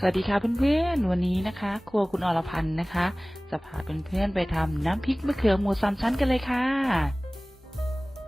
สวัสดีค่ะเพื่อนๆ วันนี้นะคะ ครัวคุณอรพันธ์นะคะ จะพาเพื่อนๆไปทำน้ำพริกมะเขือหมูสามชั้นกันเลยค่ะ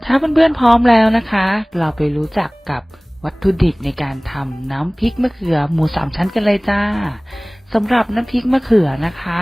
ถ้าเพื่อนๆพร้อมแล้วนะคะ เราไปรู้จักกับวัตถุดิบในการทำน้ำพริกมะเขือหมูสามชั้นกันเลยจ้า สำหรับน้ำพริกมะเขือนะคะ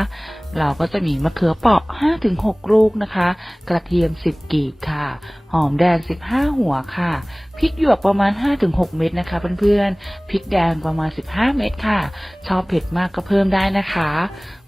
เราก็จะมีมะเขือเปราะ 5-6 ลูกนะคะ กระเทียม 10 กีบค่ะ หอมแดง 15 หัวค่ะ พริกหยวกประมาณ 5-6 เม็ดนะคะเพื่อนๆ พริกแดงประมาณ 15 เม็ดค่ะ ชอบเผ็ดมากก็เพิ่มได้นะคะ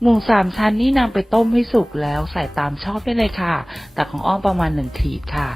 หมูสามชั้นนี่นำไปต้มให้สุกแล้วใส่ตามชอบได้เลยค่ะ แต่ของอ้อมประมาณ 1 ขีดค่ะ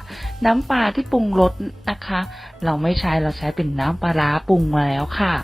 น้ำปลาที่ปรุงรสนะคะ เราไม่ใช้เราใช้เป็นน้ำปลาร้าปรุงมาแล้วค่ะ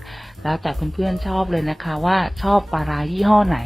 แล้วแต่เพื่อนๆชอบเลยนะคะว่าชอบปลาร้ายี่ห้อไหน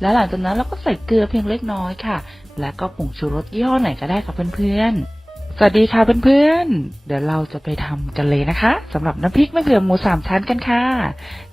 แล้วหลังจากนั้นเราก็ใส่เกลือเพียงเล็กน้อยค่ะ แล้วก็ผงชูรสยี่ห้อไหนก็ได้ค่ะเพื่อนๆสวัสดีค่ะเพื่อนๆ เดี๋ยวเราจะไปทำกันเลยนะคะสำหรับน้ำพริกมะเขือหมูสามชั้นกันค่ะ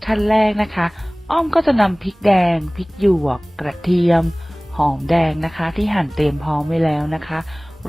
ขั้นแรกนะคะ อ้อมก็จะนำพริกแดง พริกหยวก กระเทียม หอมแดงนะคะ ที่หั่นเตรียมพร้อมไว้แล้วนะคะ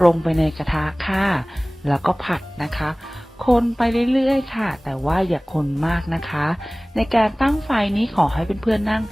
ลงไปในกระทะค่ะ แล้วก็ผัดนะคะ คนไปเรื่อยๆค่ะ แต่ว่าอย่าคนมากนะคะ ในการตั้งไฟนี้ขอให้เพื่อนๆนั่ง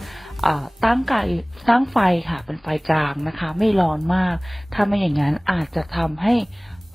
ตั้งไก่ตั้งไฟค่ะ เป็นไฟกลางนะคะ ไม่ร้อนมาก ถ้าไม่อย่างนั้นอาจจะทำให้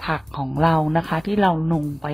ผักของเรานะคะ ที่เราลงไป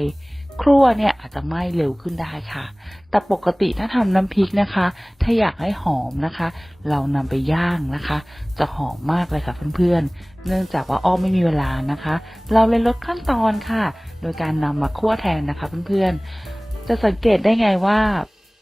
ครัวเนี่ยอาจจะไหม้เร็วขึ้นได้ค่ะ แต่ปกติถ้าทำน้ำพริกนะคะ ถ้าอยากให้หอมนะคะ เรานำไปย่างนะคะ จะหอมมากเลยค่ะเพื่อนๆ เนื่องจากว่าอ้อมไม่มีเวลานะคะ เราเลยลดขั้นตอนค่ะ โดยการนำมาคั่วแทนนะคะเพื่อนๆ จะสังเกตได้ไงว่า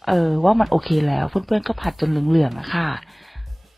เออว่ามันโอเคแล้วเพื่อนๆ ก็ผัดจนเหลืองๆอะค่ะ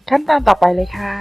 ขั้นตอนต่อไปเลยค่ะ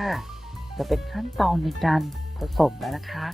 จะเป็นขั้นตอนในการผสมแล้วนะคะ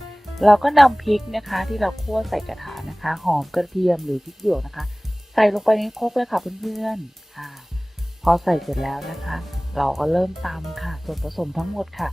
เราก็นำพริกนะคะ ที่เราคั่วใส่กระถานะคะ หอมกระเทียมหรือพริกหยวกนะคะ ใส่ลงไปในครกเลยค่ะเพื่อนๆค่ะ พอใส่เสร็จแล้วนะคะ เราก็เริ่มตำค่ะ ส่วนผสมทั้งหมดค่ะ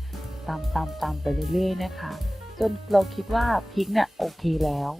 ตำตำตำไปเรื่อยๆนะคะ จนเราคิดว่าพริกเนี่ยโอเคแล้ว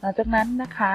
หลังจากนั้นนะคะ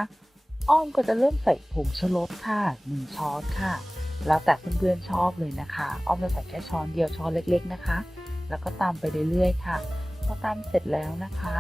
อ้อมก็จะเริ่มใส่ผงชูรสค่ะหนึ่งช้อนค่ะ แล้วแต่เพื่อนๆชอบเลยนะคะ อ้อมจะใส่แค่ช้อนเดียวช้อนเล็ก ๆนะคะ แล้วก็ตำไปเรื่อยๆค่ะ พอตำเสร็จแล้วนะคะ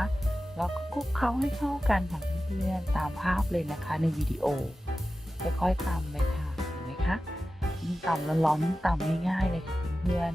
เราก็คลุกเคล้าให้เข้ากันค่ะเพื่อนๆตามภาพเลยนะคะในวิดีโอค่อยๆตำไปค่ะเห็นไหมคะยิ่งตำแล้วร้อนยิ่งตำง่ายๆเลยค่ะเพื่อน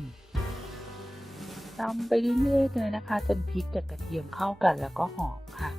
ๆตำไปเรื่อยๆเลยนะคะจนพริกกับกระเทียมเข้ากันแล้วก็หอมค่ะ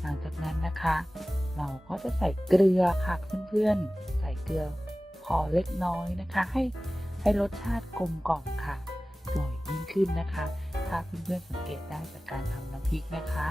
หลังจากนั้นนะคะ เราก็จะใส่เกลือค่ะเพื่อนๆใส่เกลือพอเล็กน้อยนะคะ ให้ให้รสชาติกลมกล่อม ขึ้นนะคะ ถ้าเพื่อนๆสังเกตได้จากการทำน้ำพริกนะคะ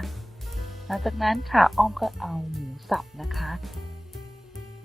หลังจากนั้นค่ะอ้อมก็เอาหมูสับนะคะ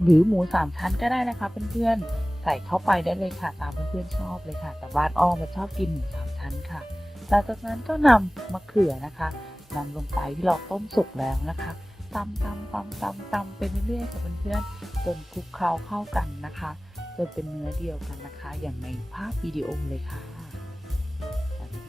หรือหมูสามชั้นก็ได้นะคะเพื่อนๆใส่เข้าไปได้เลยค่ะ ตามเพื่อนๆชอบเลยค่ะ แต่บ้านอ้อมมันชอบกินหมูสามชั้นค่ะ หลังจากนั้นก็นำมะเขือนะคะนำลงไปที่เราต้มสุกแล้วนะคะตำตำตำตำตำไปเรื่อยๆค่ะเพื่อนๆจนคลุกเคล้าเข้ากันนะคะจนเป็นเนื้อเดียวกันนะคะ อย่างในภาพวิดีโอเลยค่ะ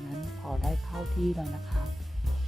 นั้นพอได้เข้าที่แล้วนะคะ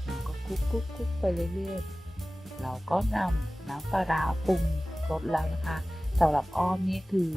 เราก็คลุกคลุกคลุกไปเรื่อยๆ เราก็นำน้ำปลาร้าปรุงรสแล้วนะคะสำหรับอ้อมนี่คือ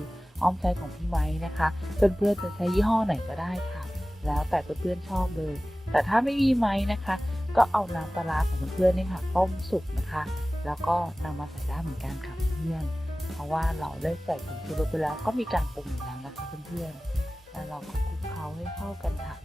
อ้อมใช้ของพี่ไม้นะคะเพื่อนๆจะใช้ยี่ห้อไหนก็ได้ค่ะ แล้วแต่เพื่อนๆชอบเลย แต่ถ้าไม่มีไม้นะคะ ก็เอาน้ำปลาร้าของเพื่อนๆนี่ค่ะต้มสุกนะคะ แล้วก็นำมาใส่ได้เหมือนกันค่ะเพื่อนเพราะว่าเราได้ใส่ผงชูรสไปแล้วก็มีการปรุงอยู่แล้วนะคะเพื่อนๆ แล้วเราก็คลุกเคล้าให้เข้ากันค่ะ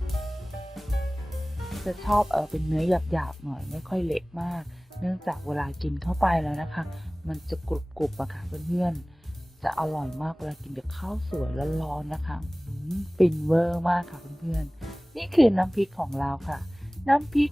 จะชอบเออเป็นเนื้อหยาบๆหน่อยไม่ค่อยเละมาก เนื่องจากเวลากินเข้าไปแล้วนะคะ มันจะกรุบๆอะค่ะเพื่อนๆ จะอร่อยมากเวลากินกับข้าวสวยร้อนๆนะคะอืมฟินเวอร์มากค่ะเพื่อนๆ นี่คือน้ำพริกของเราค่ะ น้ำพริก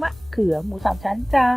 มะเขือหมูสามชั้นจ้า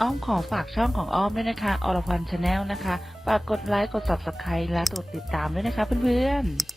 อ้อมขอฝากช่องของอ้อมด้วยนะคะ อรพันธ์ชาแนลนะคะ ฝากกดไลค์ กด subscribe และกดติดตามด้วยนะคะเพื่อนๆ